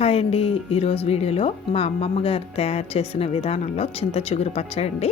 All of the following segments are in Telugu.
హాయ్ అండి. ఈరోజు వీడియోలో మా అమ్మమ్మ గారు తయారు చేసిన విధానంలో చింత చిగురు పచ్చడి అండి.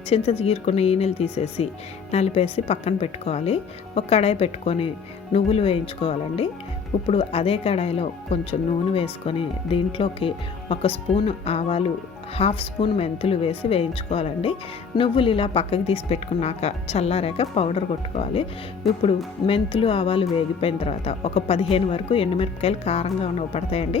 చింత చిగురుకున్న ఈనెలు తీసేసి నలిపేసి పక్కన పెట్టుకోవాలి. ఒక కడాయి పెట్టుకొని నువ్వులు వేయించుకోవాలండి. ఇప్పుడు అదే కడాయిలో కొంచెం నూనె వేసుకొని దీంట్లోకి ఒక స్పూన్ ఆవాలు హాఫ్ స్పూన్ మెంతులు వేసి వేయించుకోవాలండి. నువ్వులు ఇలా పక్కకి తీసి పెట్టుకున్నాక చల్లారాక పౌడర్ కొట్టుకోవాలి. ఇప్పుడు మెంతులు ఆవాలు వేగిపోయిన తర్వాత ఒక పదిహేను వరకు ఎండుమిరపకాయలు కారంగా ఉన్నవి పడతాయండి.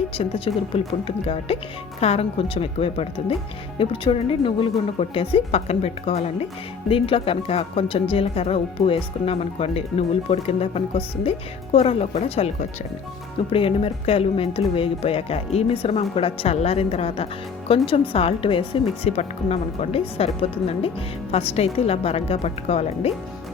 చింత చిగురు పులుపు ఉంటుంది కాబట్టి కారం కొంచెం ఎక్కువే పడుతుంది. ఇప్పుడు చూడండి నువ్వులు గుండ కొట్టేసి పక్కన పెట్టుకోవాలండి. దీంట్లో కనుక కొంచెం జీలకర్ర ఉప్పు వేసుకున్నాం అనుకోండి నువ్వుల పొడి కింద పనికొస్తుంది. కూరల్లో కూడా చల్లుకోవచ్చు. చల్లుకోవచ్చండి ఇప్పుడు ఎండుమిరపకాయలు మెంతులు వేగిపోయాక ఈ మిశ్రమం కూడా చల్లారిన తర్వాత కొంచెం సాల్ట్ వేసి మిక్సీ పట్టుకున్నాం అనుకోండి సరిపోతుందండి. ఫస్ట్ అయితే ఇలా బరగ్గా పట్టుకోవాలండి.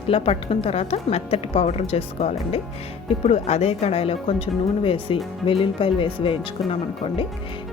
ఇలా పట్టుకున్న తర్వాత మెత్తటి పౌడర్ చేసుకోవాలండి. ఇప్పుడు అదే కడాయిలో కొంచెం నూనె వేసి వెల్లుల్లిపాయలు వేసి వేయించుకున్నాం అనుకోండి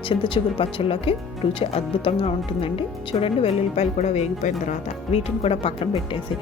చింత చిగురు పచ్చళ్ళలోకి రుచి అద్భుతంగా ఉంటుందండి. చూడండి వెల్లుల్లిపాయలు కూడా వేగిపోయిన తర్వాత వీటిని కూడా పక్కన పెట్టేసి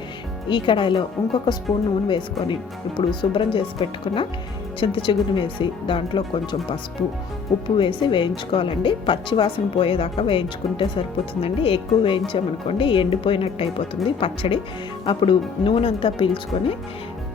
ఈ కడాయిలో ఇంకొక స్పూన్ నూనె వేసుకొని ఇప్పుడు శుభ్రం చేసి పెట్టుకున్న చింత చిగురు వేసి దాంట్లో కొంచెం పసుపు ఉప్పు వేసి వేయించుకోవాలండి. పచ్చి వాసన పోయేదాకా వేయించుకుంటే సరిపోతుందండి. ఎక్కువ వేయించామనుకోండి ఎండిపోయినట్టు అయిపోతుంది పచ్చడి. అప్పుడు నూనె అంతా పీల్చుకొని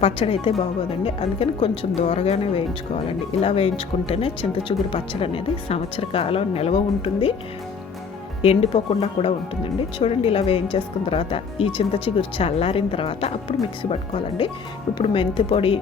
పచ్చడి అయితే బాగోదండి. అందుకని కొంచెం దూరగానే వేయించుకోవాలండి. ఇలా వేయించుకుంటేనే చింత చిగురు పచ్చడి అనేది సంవత్సర కాలం నిల్వ ఉంటుంది. ఎండిపోకుండా కూడా ఉంటుందండి. చూడండి ఇలా వేయించేసుకున్న తర్వాత ఈ చింత చిగురు చల్లారిన తర్వాత అప్పుడు మిక్సీ పట్టుకోవాలండి. ఇప్పుడు మెంతి పొడి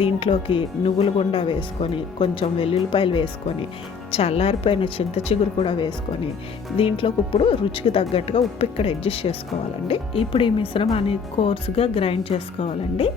దీంట్లోకి నువ్వుల గుండా వేసుకొని కొంచెం వెల్లుల్లిపాయలు వేసుకొని చల్లారిపోయిన చింత చిగురు కూడా వేసుకొని దీంట్లోకి ఇప్పుడు రుచికి తగ్గట్టుగా ఉప్పు ఇక్కడ అడ్జస్ట్ చేసుకోవాలండి. ఇప్పుడు ఈ మిశ్రమాన్ని కోర్సుగా గ్రైండ్ చేసుకోవాలండి.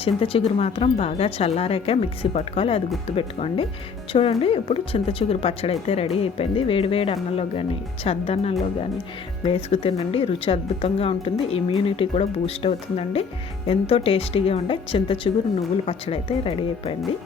చింత చిగురు మాత్రం బాగా చల్లారాక మిక్సీ పట్టుకోవాలి. అది గుర్తుపెట్టుకోండి. చూడండి ఇప్పుడు చింత చిగురు పచ్చడి అయితే రెడీ అయిపోయింది. వేడివేడి అన్నంలో కానీ చద్దన్నంలో కానీ వేసుకు తినండి. రుచి అద్భుతంగా ఉంటుంది. ఇమ్యూనిటీ కూడా బూస్ట్ అవుతుందండి. ఎంతో టేస్టీగా ఉండే చింత చిగురు నువ్వుల పచ్చడి అయితే రెడీ అయిపోయింది.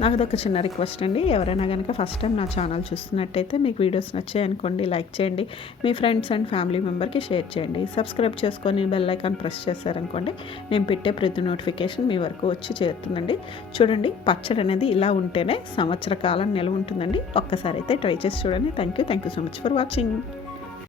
నాకు అదొక చిన్న రిక్వెస్ట్ అండి. ఎవరైనా కనుక ఫస్ట్ టైం నా ఛానల్ చూస్తున్నట్టయితే మీకు వీడియోస్ నచ్చాయనుకోండి లైక్ చేయండి. మీ ఫ్రెండ్స్ అండ్ ఫ్యామిలీ మెంబర్కి షేర్ చేయండి. సబ్స్క్రైబ్ చేసుకొని బెల్ ఐకాన్ ప్రెస్ చేశారనుకోండి నేను పెట్టే ప్రతి నోటిఫికేషన్ మీ వరకు వచ్చి చేరుతుందండి. చూడండి పచ్చడి అనేది ఇలా ఉంటేనే సంవత్సర కాలం నిల్వ ఉంటుందండి. ఒక్కసారి అయితే ట్రై చేసి చూడండి. Thank you thank you so much for watching